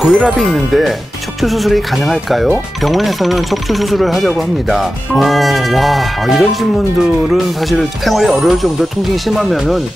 고혈압이 있는데 척추 수술이 가능할까요? 병원에서는 척추 수술을 하자고 합니다. 어, 와, 이런 질문들은 사실 생활이 어려울 정도 통증이 심하면은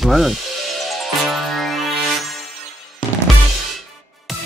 지만은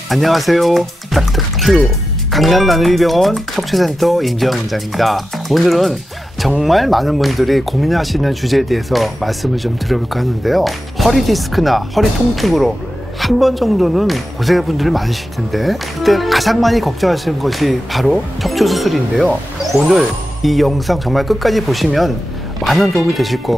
안녕하세요. 닥터 큐. 강남 나누리병원 척추센터 임지영 원장입니다. 오늘은 정말 많은 분들이 고민하시는 주제에 대해서 말씀을 좀 드려볼까 하는데요. 허리 디스크나 허리 통증으로 한 번 정도는 고생해 분들이 많으실 텐데 그때 가장 많이 걱정하시는 것이 바로 척추 수술인데요. 오늘 이 영상 정말 끝까지 보시면 많은 도움이 되실 것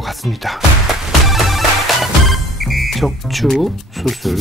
같습니다. 척추 수술.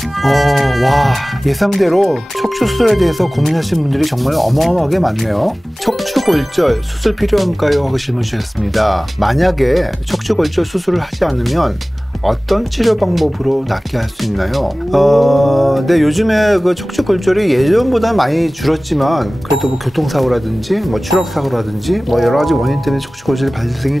어, 와, 예상대로 척추 수술에 대해서 고민하시는 분들이 정말 어마어마하게 많네요. 척추 골절 수술 필요한가요? 하고 질문 주셨습니다. 만약에 척추 골절 수술을 하지 않으면 어떤 치료 방법으로 낫게 할 수 있나요? 어, 네, 요즘에 그 척추 골절이 예전보다 많이 줄었지만 그래도 뭐 교통사고라든지 뭐 추락사고라든지 뭐 여러 가지 원인 때문에 척추 골절이 발생이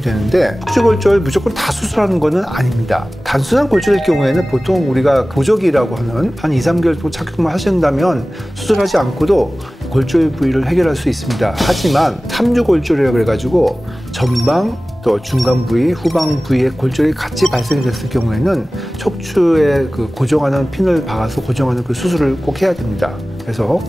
되는데 척추 골절 무조건 다 수술하는 것은 아닙니다. 단순한 골절일 경우에는 보통 우리가 보조기라고 하는 한 2, 3개월 정도 착용만 하신다면 수술하지 않고도 골절 부위를 해결할 수 있습니다. 하지만 삼주 골절이라고 해가지고 전방 또 중간 부위, 후방 부위에 골절이 같이 발생이 됐을 경우에는 척추에 그 고정하는 핀을 박아서 고정하는 그 수술을 꼭 해야 됩니다. 그래서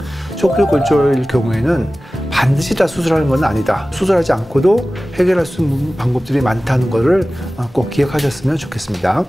척추 골절일 경우에는 반드시 다 수술하는 건 아니다. 수술하지 않고도 해결할 수 있는 방법들이 많다는 것을 꼭 기억하셨으면 좋겠습니다.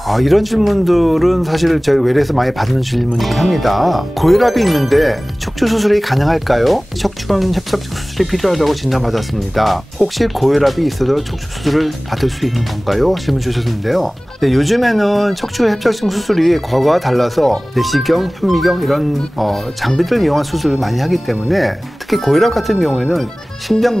아, 이런 질문들은 사실 저희 외래에서 많이 받는 질문이긴 합니다. 고혈압이 있는데 척추 수술이 가능할까요? 척추관 협착증 수술이 필요하다고 진단받았습니다. 혹시 고혈압이 있어도 척추 수술을 받을 수 있는 건가요? 질문 주셨는데요. 네, 요즘에는 척추 협착증 수술이 과거와 달라서 내시경, 현미경 이런 어, 장비들 이용한 수술을 많이 하기 때문에 특히 고혈압 같은 경우에는 심장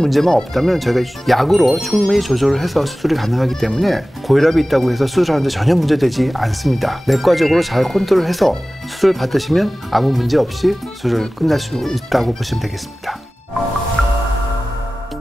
문제만 없다면 저희가 약으로 충분히 조절을 해서 수술이 가능하기 때문에 고혈압이 있다고 해서 수술하는데 전혀 문제 되지 않습니다. 내과적으로 잘 컨트롤해서 수술 받으시면 아무 문제 없이 수술을 끝날 수 있다고 보시면 되겠습니다.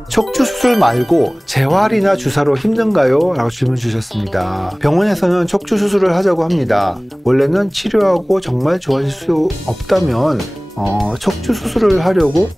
척추 수술 말고 재활이나 주사로 힘든가요? 라고 질문 주셨습니다. 병원에서는 척추 수술을 하자고 합니다. 원래는 치료하고 정말 좋아질 수 없다면 어, 척추 수술을 하려고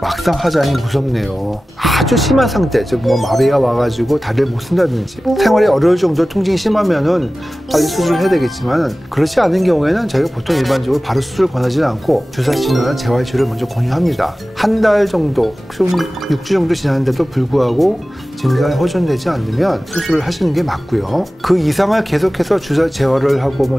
막상 하자니 무섭네요. 아주 심한 상태, 즉 뭐 마비가 와가지고 다리를 못 쓴다든지 생활이 어려울 정도 통증이 심하면은 빨리 수술을 해야 되겠지만 그렇지 않은 경우에는 저희가 보통 일반적으로 바로 수술 권하지는 않고 주사 치료나 재활 치료를 먼저 권유합니다. 한 달 정도, 6주 정도 지났는데도 불구하고 증상이 호전되지 않으면 수술을 하시는 게 맞고요. 그 이상을 계속해서 주사 재활을 하고 뭐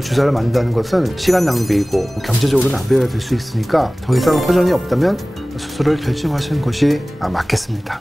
주사를 만다는 것은 시간 낭비이고 경제적으로 낭비가 될 수 있으니까 더 이상 호전이 없다면 수술을 결정하시는 것이 맞겠습니다.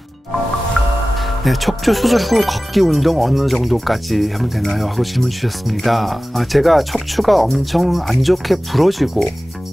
네, 척추 수술 후 걷기 운동 어느 정도까지 하면 되나요? 하고 질문 주셨습니다. 아, 제가 척추가 엄청 안 좋게 부러지고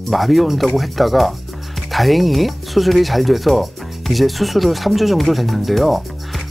마비 온다고 했다가 다행히 수술이 잘 돼서 이제 수술 후 3주 정도 됐는데요.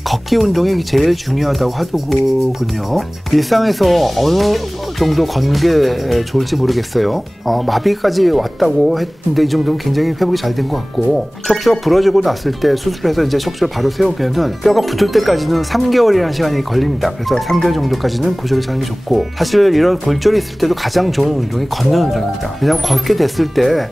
걷기 운동이 제일 중요하다고 하더군요. 일상에서 어느 정도 걷는 게 좋을지 모르겠어요. 어, 마비까지 왔다고 했는데 이 정도면 굉장히 회복이 잘 된 것 같고 척추가 부러지고 났을 때 수술해서 이제 척추를 바로 세우면은 뼈가 붙을 때까지는 3개월이라는 시간이 걸립니다. 그래서 3개월 정도까지는 고정을 하는 게 좋고 사실 이런 골절이 있을 때도 가장 좋은 운동이 걷는 운동입니다. 왜냐하면 걷게 됐을 때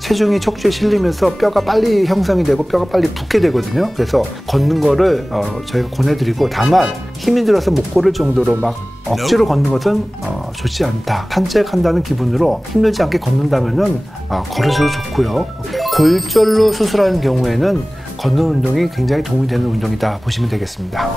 체중이 척추에 실리면서 뼈가 빨리 형성이 되고 뼈가 빨리 붙게 되거든요. 그래서 걷는 거를 어, 저희가 권해드리고 다만 힘이 들어서 못 걸을 정도로 막 억지로 걷는 것은 어, 좋지 않다. 산책한다는 기분으로 힘들지 않게 걷는다면은 어, 걸으셔도 좋고요. 골절로 수술하는 경우에는 걷는 운동이 굉장히 도움이 되는 운동이다 보시면 되겠습니다.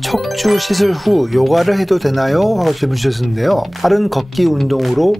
척추 시술 후 요가를 해도 되나요? 하고 질문 주셨는데요. 다른 걷기 운동으로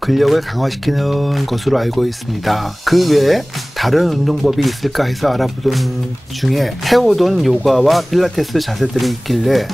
근력을 강화시키는 것으로 알고 있습니다. 그 외에 다른 운동법이 있을까 해서 알아보던 중에 해오던 요가와 필라테스 자세들이 있길래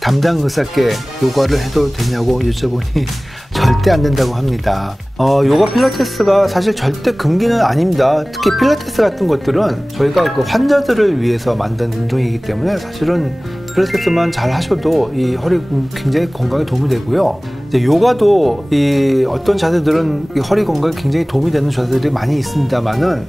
담당 의사께 요가를 해도 되냐고 여쭤보니 절대 안 된다고 합니다. 어, 요가 필라테스가 사실 절대 금기는 아닙니다. 특히 필라테스 같은 것들은 저희가 그 환자들을 위해서 만든 운동이기 때문에 사실은 필라테스만 잘 하셔도 이 허리 굉장히 건강에 도움이 되고요. 이제 요가도 이 어떤 자세들은 이 허리 건강에 굉장히 도움이 되는 자세들이 많이 있습니다만은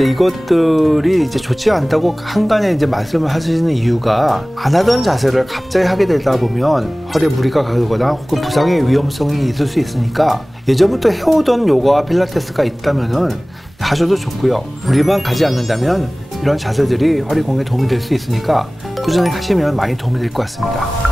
이것들이 이제 좋지 않다고 한간에 이제 말씀을 하시는 이유가 안 하던 자세를 갑자기 하게 되다 보면 허리에 무리가 가거나 혹은 부상의 위험성이 있을 수 있으니까 예전부터 해오던 요가와 필라테스가 있다면은 하셔도 좋고요. 무리만 가지 않는다면 이런 자세들이 허리 건강에 도움이 될 수 있으니까 꾸준히 하시면 많이 도움이 될 것 같습니다.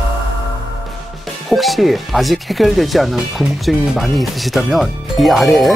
혹시 아직 해결되지 않은 궁금증이 많이 있으시다면 이 아래에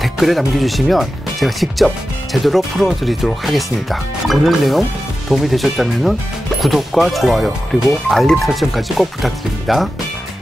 댓글에 남겨주시면 제가 직접 제대로 풀어드리도록 하겠습니다. 오늘 내용 도움이 되셨다면 구독과 좋아요 그리고 알림 설정까지 꼭 부탁드립니다.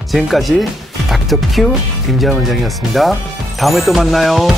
지금까지 닥터큐 김재환 원장이었습니다. 다음에 또 만나요.